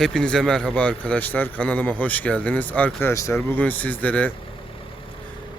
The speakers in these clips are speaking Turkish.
Hepinize merhaba arkadaşlar. Kanalıma hoş geldiniz. Arkadaşlar bugün sizlere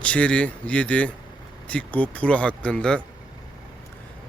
Cherry 7 Tikko Pro hakkında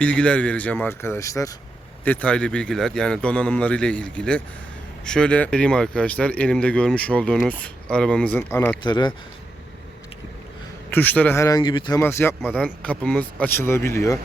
bilgiler vereceğim arkadaşlar. Detaylı bilgiler yani donanımları ile ilgili. Şöyle vereyim arkadaşlar. Elimde görmüş olduğunuz arabamızın anahtarı. Tuşlara herhangi bir temas yapmadan kapımız açılabiliyor.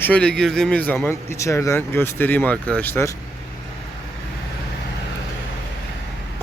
Şöyle girdiğimiz zaman içeriden göstereyim arkadaşlar.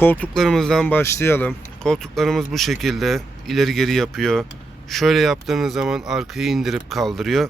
Koltuklarımızdan başlayalım. Koltuklarımız bu şekilde ileri geri yapıyor. Şöyle yaptığınız zaman arkayı indirip kaldırıyor.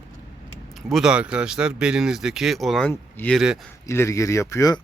Bu da arkadaşlar belinizdeki olan yeri ileri geri yapıyor.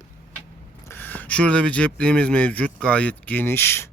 Şurada bir cepliğimiz mevcut. Gayet geniş.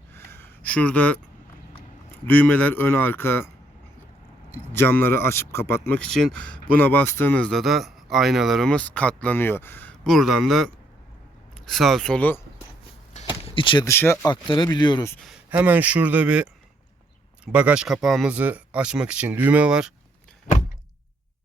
Şurada düğmeler ön arka camları açıp kapatmak için. Buna bastığınızda da aynalarımız katlanıyor. Buradan da sağ solu içe dışa aktarabiliyoruz. Hemen şurada bir bagaj kapağımızı açmak için düğme var.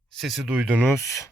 Sesi duydunuz.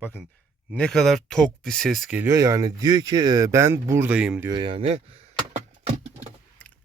Bakın ne kadar tok bir ses geliyor. Yani diyor ki e, ben buradayım diyor yani.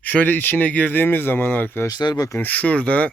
Şöyle içine girdiğimiz zaman arkadaşlar bakın şurada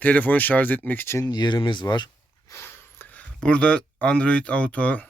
telefon şarj etmek için yerimiz var. Burada Android Auto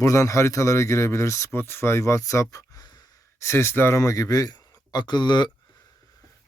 Buradan haritalara girebilir. Spotify, WhatsApp, sesli arama gibi akıllı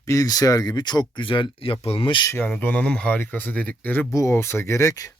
bilgisayar gibi çok güzel yapılmış. Yani donanım harikası dedikleri bu olsa gerek.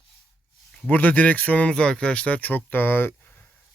Burada direksiyonumuz arkadaşlar çok daha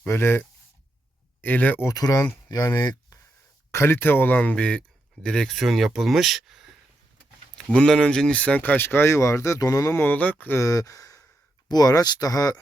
böyle ele oturan yani kalite olan bir direksiyon yapılmış. Bundan önce Nissan Qashqai vardı. Donanım olarak e, bu araç daha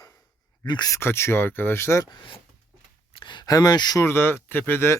lüks kaçıyor arkadaşlar. Hemen şurada tepede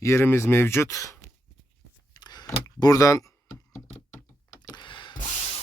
yerimiz mevcut. Buradan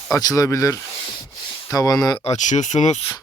açılabilir tavanı açıyorsunuz.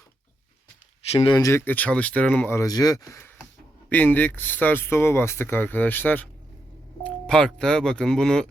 Şimdi öncelikle çalıştıralım aracı. Bindik start stop'a bastık arkadaşlar. Parkta bakın bunu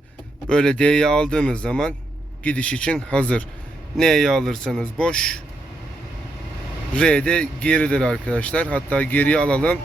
böyle D'ye aldığınız zaman gidiş için hazır. N'ye alırsanız boş. R'de geridir arkadaşlar. Hatta geriye alalım.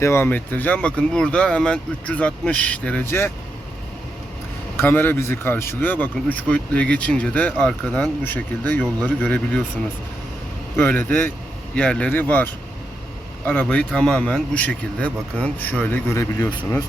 Devam ettireceğim. Bakın burada hemen 360 derece kamera bizi karşılıyor. Bakın 3 boyutluya geçince de arkadan bu şekilde yolları görebiliyorsunuz. Böyle de yerleri var. Arabayı tamamen bu şekilde bakın şöyle görebiliyorsunuz.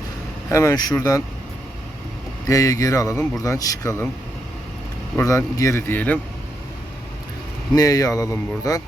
Hemen şuradan D'ye geri alalım. Buradan çıkalım. Buradan geri diyelim. N'ye alalım buradan.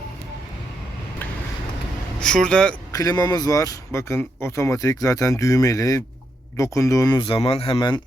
Şurada klimamız var. Bakın otomatik zaten düğmeli. Dokunduğunuz zaman hemen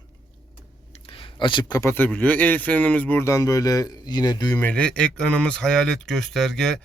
açıp kapatabiliyor. El frenimiz buradan böyle yine düğmeli. Ekranımız hayalet gösterge.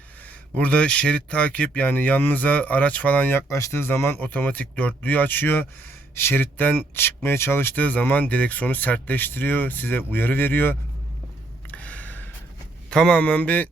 Burada şerit takip yani yanınıza araç falan yaklaştığı zaman otomatik dörtlüyü açıyor. Şeritten çıkmaya çalıştığı zaman direksiyonu sertleştiriyor. Size uyarı veriyor. Tamamen bir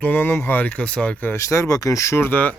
donanım harikası arkadaşlar. Bakın şurada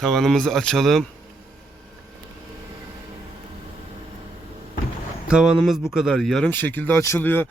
tavanımızı açalım. Tavanımız bu kadar yarım şekilde açılıyor.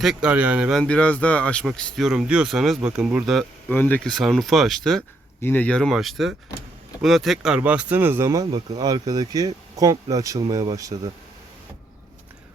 Tekrar yani ben biraz daha açmak istiyorum diyorsanız bakın burada öndeki sarnufu açtı. Yine yarım açtı. Buna tekrar bastığınız zaman bakın arkadaki komple açılmaya başladı.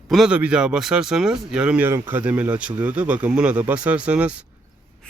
Buna da bir daha basarsanız yarım yarım kademeli açılıyordu. Bakın buna da basarsanız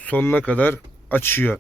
sonuna kadar açıyor.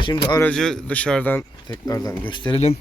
Şimdi aracı dışarıdan tekrardan gösterelim.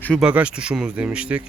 Şu bagaj tuşumuz demiştik.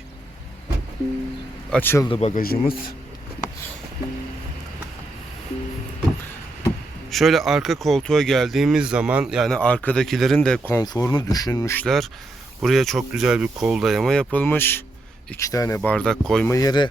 Açıldı bagajımız. Şöyle arka koltuğa geldiğimiz zaman yani arkadakilerin de konforunu düşünmüşler. Buraya çok güzel bir kol dayama yapılmış. İki tane bardak koyma yeri.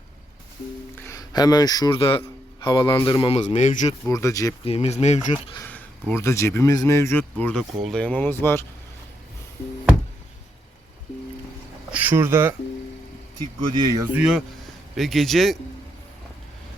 Hemen şurada havalandırmamız mevcut. Burada cepliğimiz mevcut. Burada cebimiz mevcut. Burada kol dayamamız var. Şurada Tiggo diye yazıyor. Ve gece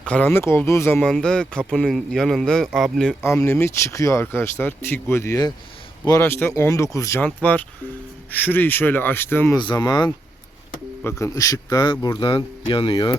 karanlık olduğu zaman da kapının yanında amblem, amblemi çıkıyor arkadaşlar. Tiggo diye. Bu araçta 19 jant var. Şurayı şöyle açtığımız zaman bakın ışık da buradan yanıyor.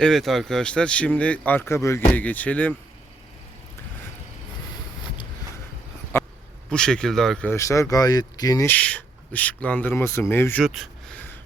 Evet arkadaşlar şimdi arka bölgeye geçelim. Bu şekilde arkadaşlar gayet geniş ışıklandırması mevcut.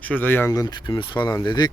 Şurada yangın tüpümüz falan dedik.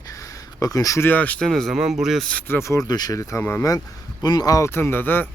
Bakın şurayı açtığınız zaman buraya strafor döşeli tamamen. Bunun altında da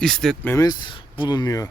istetmemiz bulunuyor.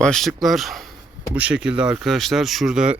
Başlıklar bu şekilde arkadaşlar. Şurada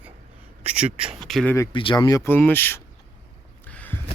küçük kelebek bir cam yapılmış.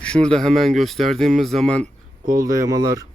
Şurada hemen gösterdiğimiz zaman kol dayamalar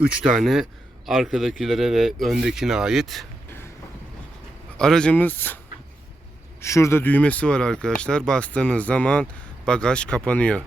3 tane arkadakilere ve öndekine ait. Aracımız şurada düğmesi var arkadaşlar. Bastığınız zaman bagaj kapanıyor.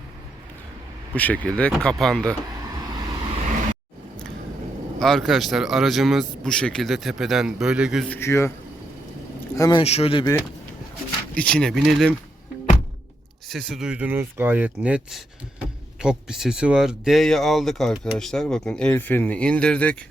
Bu şekilde kapandı. Arkadaşlar aracımız bu şekilde tepeden böyle gözüküyor. Hemen şöyle bir içine binelim. Sesi duydunuz gayet net. Tok bir sesi var. D'ye aldık arkadaşlar. Bakın el frenini indirdik.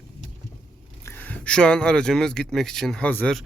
Şu an aracımız gitmek için hazır.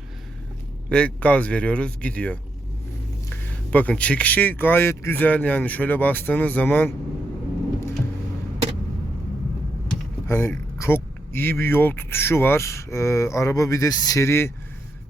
Ve gaz veriyoruz gidiyor. Bakın çekişi gayet güzel. Yani şöyle bastığınız zaman hani çok iyi bir yol tutuşu var. Ee, araba bir de seri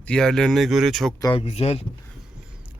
diğerlerine göre çok daha güzel.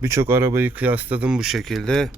Birçok arabayı kıyasladım bu şekilde.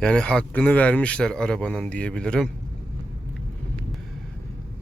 Yani hakkını vermişler arabanın diyebilirim.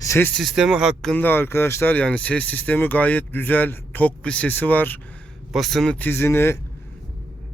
Ses sistemi hakkında arkadaşlar yani ses sistemi gayet güzel. Tok bir sesi var. Basını, tizini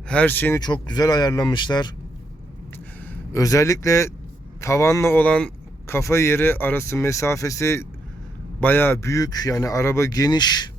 her şeyini çok güzel ayarlamışlar. Özellikle tavanla olan kafa yeri arası mesafesi bayağı büyük. Yani araba geniş.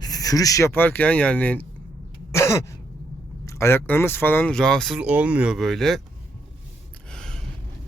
Sürüş yaparken yani ayaklarımız falan rahatsız olmuyor böyle.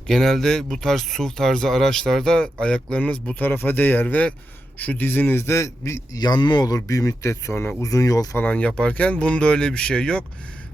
Genelde bu tarz SUV tarzı araçlarda ayaklarınız bu tarafa değer ve şu dizinizde bir yanma olur bir müddet sonra uzun yol falan yaparken. Bunda öyle bir şey yok.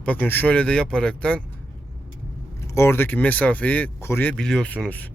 Bakın şöyle de yaparaktan oradaki mesafeyi koruyabiliyorsunuz.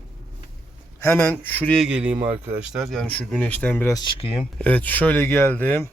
Hemen şuraya geleyim arkadaşlar. Yani şu güneşten biraz çıkayım. Evet şöyle geldim.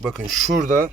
Bakın şurada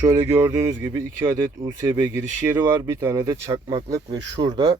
Şöyle gördüğünüz gibi iki adet USB giriş yeri var. Bir tane de çakmaklık ve şurada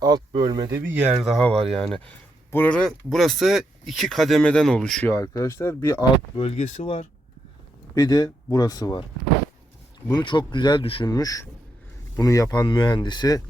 alt bölmede bir yer daha var yani. Burası, burası iki kademeden oluşuyor arkadaşlar. Bir alt bölgesi var. Bir de burası var. Bunu çok güzel düşünmüş. Bunu yapan mühendisi.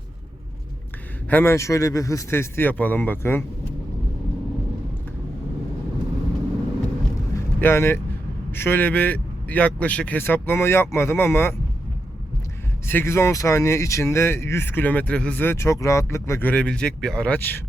Hemen şöyle bir hız testi yapalım bakın. Yani şöyle bir yaklaşık hesaplama yapmadım ama 8-10 saniye içinde 100 km hızı çok rahatlıkla görebilecek bir araç.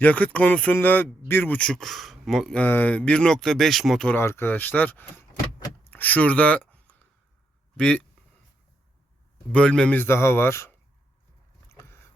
Yakıt konusunda 1.5 mo- e, 1.5 motor arkadaşlar. Şurada bir bölmemiz daha var.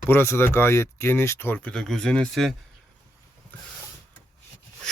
Burası da gayet geniş torpido gözenesi.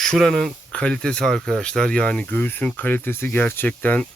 Şuranın kalitesi arkadaşlar yani göğüsün kalitesi gerçekten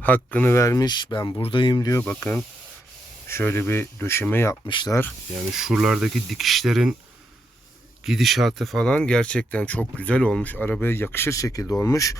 hakkını vermiş. Ben buradayım diyor bakın. Şöyle bir döşeme yapmışlar. Yani şuralardaki dikişlerin gidişatı falan gerçekten çok güzel olmuş. Arabaya yakışır şekilde olmuş.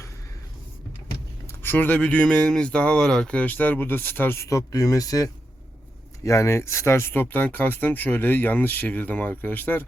Şurada bir düğmemiz daha var arkadaşlar. Bu da start stop düğmesi. Yani start stop'tan kastım şöyle yanlış çevirdim arkadaşlar.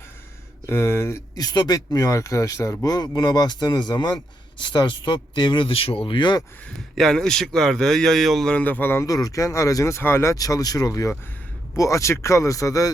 Ee, istop etmiyor arkadaşlar bu. Buna bastığınız zaman start stop devre dışı oluyor. Yani ışıklarda, yaya yollarında falan dururken aracınız hala çalışır oluyor. Bu açık kalırsa da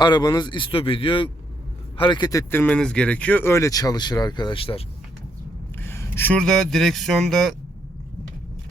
arabanız istop ediyor. Hareket ettirmeniz gerekiyor. Öyle çalışır arkadaşlar. Şurada direksiyonda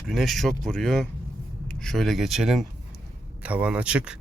güneş çok vuruyor. Şöyle geçelim. Tavan açık.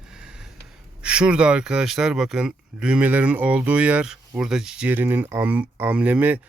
Şurada arkadaşlar bakın düğmelerin olduğu yer. Burada yerinin am, amlemi.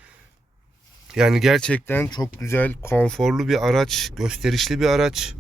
Yani gerçekten çok güzel, konforlu bir araç, gösterişli bir araç.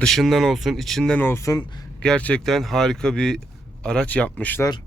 Dışından olsun, içinden olsun gerçekten harika bir araç yapmışlar.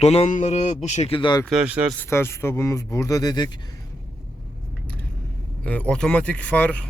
Donanımları bu şekilde arkadaşlar. Start stop'umuz burada dedik. Ee, otomatik far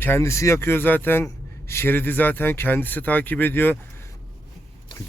kendisi yakıyor zaten. Şeridi zaten kendisi takip ediyor.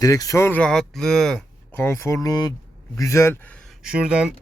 Direksiyon rahatlığı, konforlu, güzel. Şuradan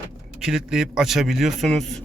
kilitleyip açabiliyorsunuz.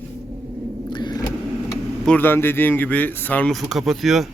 Buradan dediğim gibi sarnufu kapatıyor.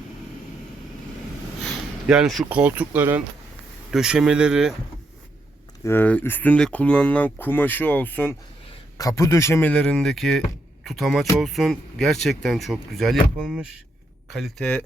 Yani şu koltukların döşemeleri Ee, üstünde kullanılan kumaşı olsun, kapı döşemelerindeki tutamaç olsun gerçekten çok güzel yapılmış. Kalite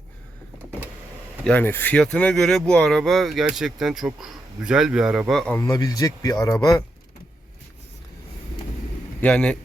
yani fiyatına göre bu araba gerçekten çok güzel bir araba, alınabilecek bir araba. Yani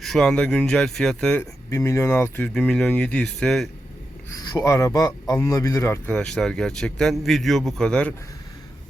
şu anda güncel fiyatı 1 milyon 600 1 milyon 700 ise şu araba alınabilir arkadaşlar gerçekten. Video bu kadar.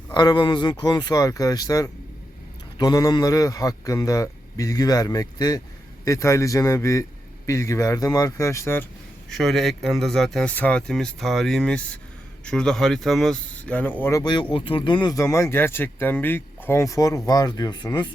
Arabamızın konusu arkadaşlar donanımları hakkında bilgi vermekte. Detaylıcana bir bilgi verdim arkadaşlar. Şöyle ekranda zaten saatimiz, tarihimiz, şurada haritamız. Yani o arabaya oturduğunuz zaman gerçekten bir konfor var diyorsunuz.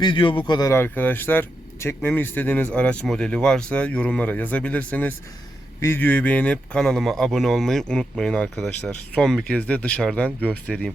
Video bu kadar arkadaşlar. Çekmemi istediğiniz araç modeli varsa yorumlara yazabilirsiniz. Videoyu beğenip kanalıma abone olmayı unutmayın arkadaşlar. Son bir kez de dışarıdan göstereyim.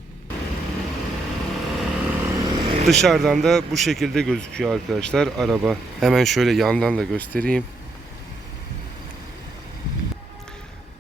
Dışarıdan da bu şekilde gözüküyor arkadaşlar araba. Hemen şöyle yandan da göstereyim.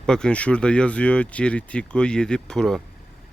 Bakın şurada yazıyor Jerry Tico 7 Pro.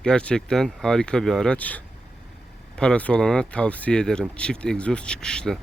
Gerçekten harika bir araç. Parası olana tavsiye ederim. Çift egzoz çıkışlı.